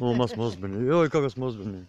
Oma smo ozbiljni. Joj, kako smo ozbiljni.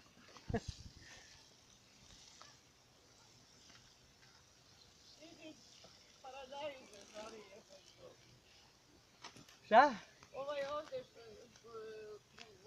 Šta? Ovaj ovdje što što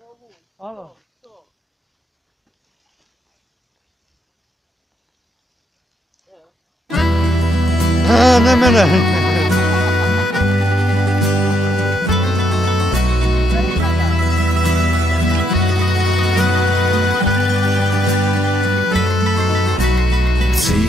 mogu. Ovo? To. A, ne mene.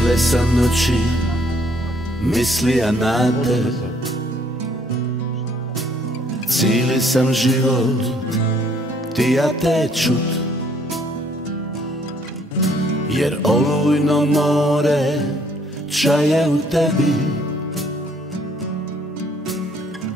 Cijele sam noći mislija na te Cijeli sam život ti ja te čut. Jer olujno more čaje u tebi.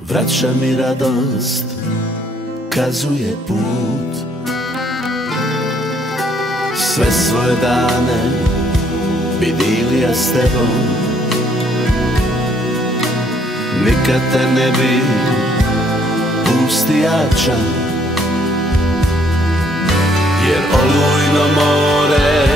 Vraća mi radost, kazuje put. Sve svoje dane bi dilija s tebom. Nikad te ne bi pustijača Jer olujno more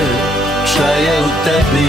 čaje u tebi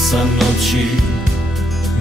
sam noći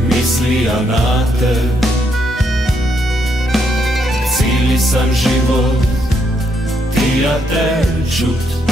mislija na te. Cijeli sam život ti ja te čut.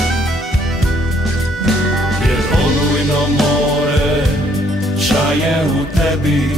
Jer olujno more čaje u tebi.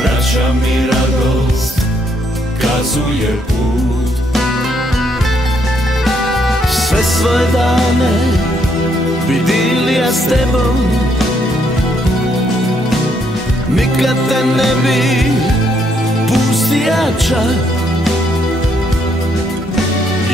Vraća mi radost, kazuje put. Sve svoje dane bi dilija s tebom. Nikad te ne bi pustijača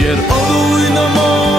Jer olujno more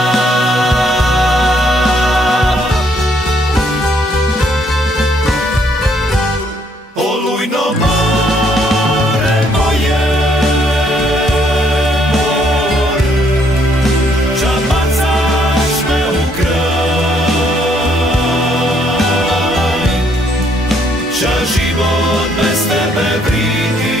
Neća život bez tebe vridi.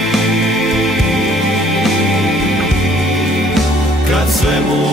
Kad svemu